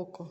око.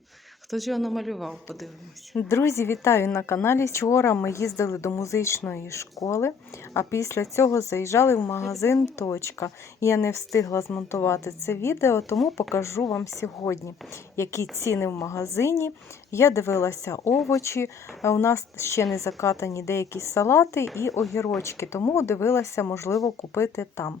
Хто ж його намалював, подивимось. Друзі, вітаю на каналі. Вчора ми їздили до музичної школи, а після цього заїжджали в магазин Точка. Я не встигла змонтувати це відео, тому покажу вам сьогодні, які ціни в магазині. Я дивилася овочі, у нас ще не закатані деякі салати і огірочки, тому дивилася, можливо, купити там.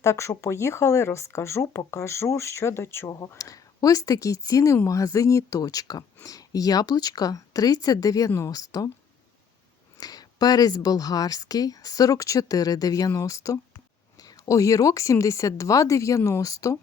Так що поїхали, розкажу, покажу, що до чого. Ось такі ціни в магазині Точка. Яблучка 30,90. Перець болгарський 44,90. Огірок 72,90.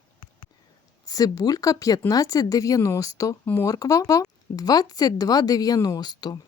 Цибулька 15,90. Морква 22,90.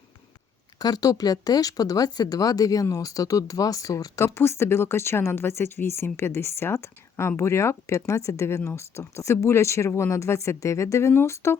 Картопля теж по 22,90. Тут два сорти. Капуста білокачана 28,50, а буряк 15,90. Цибуля червона 29,90.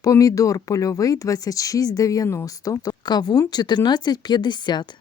Помідор польовий 26,90. Кавун 14,50.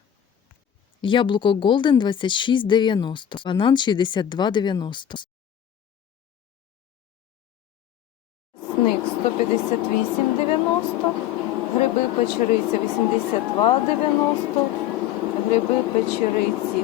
Яблуко Голден 26,90. Банан 62,90. Сник 158,90. Гриби печериці 82,90. Гриби печериці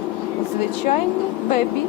звичайні. Бебі.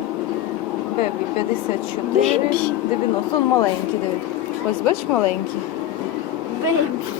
Бебі 54,90. Он маленький, диви. Ось бач маленький.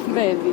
Бебі.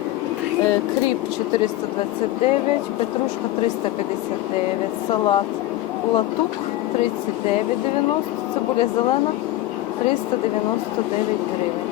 Е, Кріп 429, петрушка 359, салат латук 39,90, цибуля зелена 399 гривень.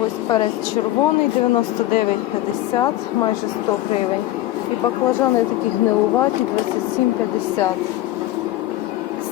Ось перець червоний 99,50, майже 100 гривень. І баклажани такі гнилуваті 27,50.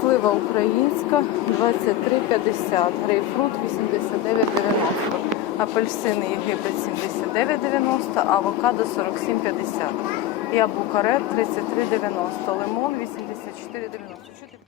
Слива українська 23,50, грейпфрут 89,90. Апельсини Єгипет 79,90, авокадо 47,50. Яблука ред 33,90, лимон 84,90. Що ти-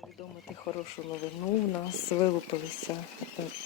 Повідомити хорошу новину. У нас вилупилися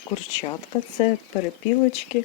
курчатка, це перепілочки.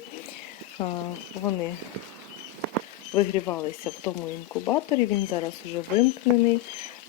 Вони вигрівалися в тому інкубаторі, він зараз вже вимкнений.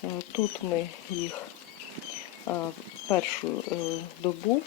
Е, Тут ми їх е, першу е, добу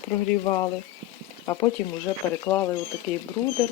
прогрівали, а потім вже переклали у такий брудер,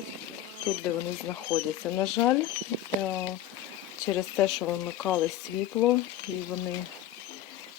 тут, де вони знаходяться. На жаль, через те, що вимикали світло, і вони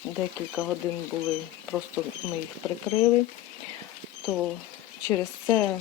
декілька годин були, просто ми їх прикрили, то через це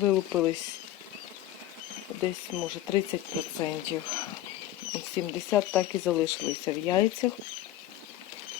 вилупились десь, може, 30%. 70 так і залишилися в яйцях.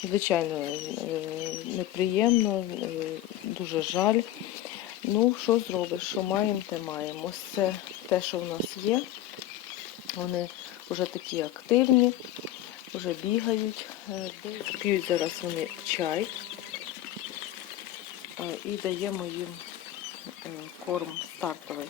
Звичайно, е, неприємно, е, дуже жаль. Ну, що зробиш, що маємо, те маємо. Ось це те, що в нас є. Вони вже такі активні, вже бігають. Е, П'ють зараз вони чай і даємо їм корм стартовий.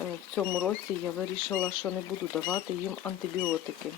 Е, В цьому році я вирішила, що не буду давати їм антибіотики.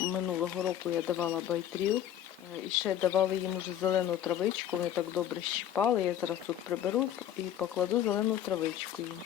Минулого року я давала байтріл. е, І ще давали їм уже зелену травичку, вони так добре щипали. Я зараз тут приберу і покладу зелену травичку їм.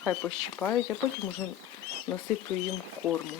Хай пощипають, а потім уже насиплю їм корму.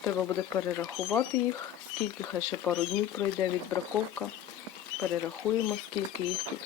Треба буде перерахувати їх, скільки, хай ще пару днів пройде відбраковка. Перерахуємо, скільки їх тут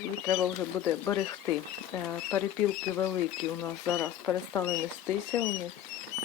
і треба вже буде берегти. Е, Перепілки великі у нас зараз перестали нестися, у них,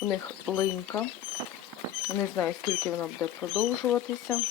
у них линька. Не знаю, скільки вона буде продовжуватися,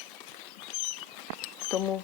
тому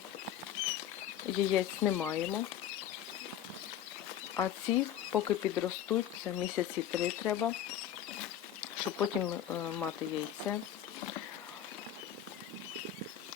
яєць не маємо. А ці, поки підростуть, це місяці три треба, щоб потім е, мати яйце.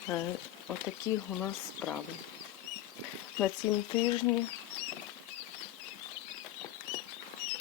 Е, Отакі у нас справи на цім тижні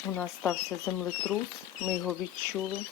у нас стався землетрус, ми його відчули.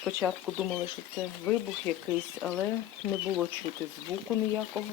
Спочатку думали, що це вибух якийсь, але не було чути звуку ніякого.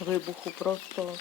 Вибуху, просто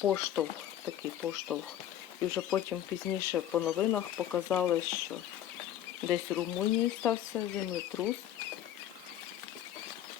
поштовх, такий поштовх. І вже потім пізніше по новинах показали, що десь у Румунії стався землетрус.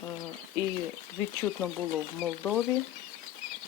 Е, І відчутно було в Молдові,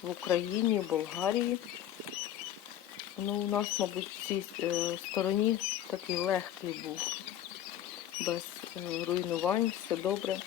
в Україні, в Болгарії. Ну, у нас, мабуть, в цій е, стороні такий легкий був. Без е, руйнувань, все добре.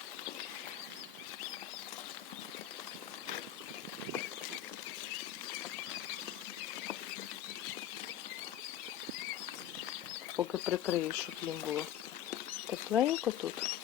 Поки прикрию, щоб їм було тепленько тут.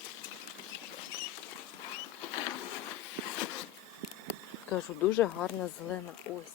Кажу, дуже гарна зелена ось.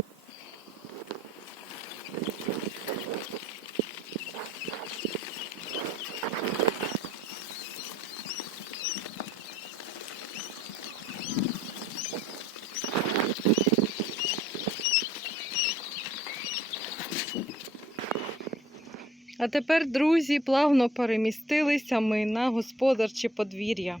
А тепер, друзі, плавно перемістилися ми на господарче подвір'я.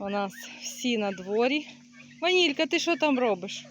У нас всі на дворі. Ванілька, ти що там робиш?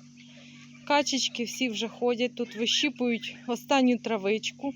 Качечки всі вже ходять, тут вищіпують останню травичку,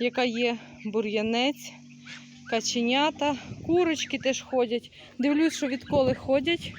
яка є бур'янець, каченята, курочки теж ходять. Дивлюсь, що відколи ходять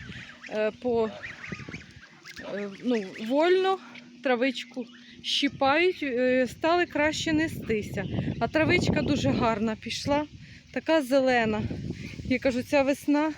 е, по е, ну, вольно травичку щіпають, е, стали краще нестися. А травичка дуже гарна пішла, така зелена. Я кажу, ця весна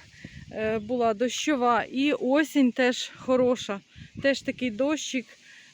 була дощова і осінь теж хороша. Теж такий дощик,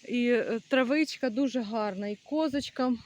і е, травичка дуже гарна. І козочкам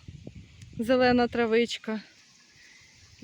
зелена травичка,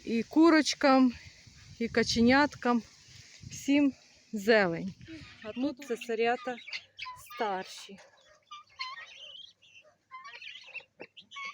і курочкам, і каченяткам. Всім зелень. А тут це царята старші.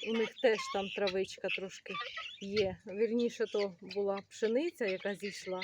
У них теж там травичка трошки є. Вірніше, то була пшениця, яка зійшла.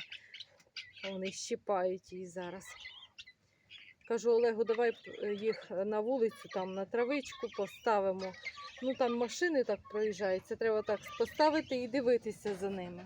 Вони щипають її зараз. Кажу Олегу, давай е, їх на вулицю, там на травичку поставимо. Ну там машини так проїжджають, це треба так поставити і дивитися за ними.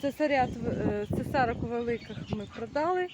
Цесарят, е, цесарок великих ми продали.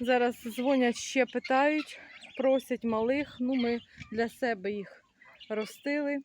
Зараз дзвонять ще питають, просять малих. Ну, ми для себе їх ростили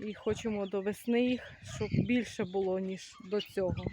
і хочемо до весни їх, щоб більше було, ніж до цього.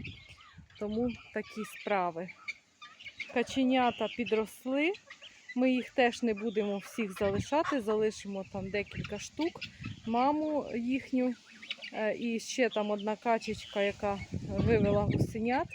Тому такі справи. Каченята підросли. Ми їх теж не будемо всіх залишати, залишимо там декілька штук, маму їхню. е, І ще там одна качечка, яка вивела гусенят,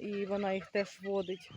і вона їх теж водить.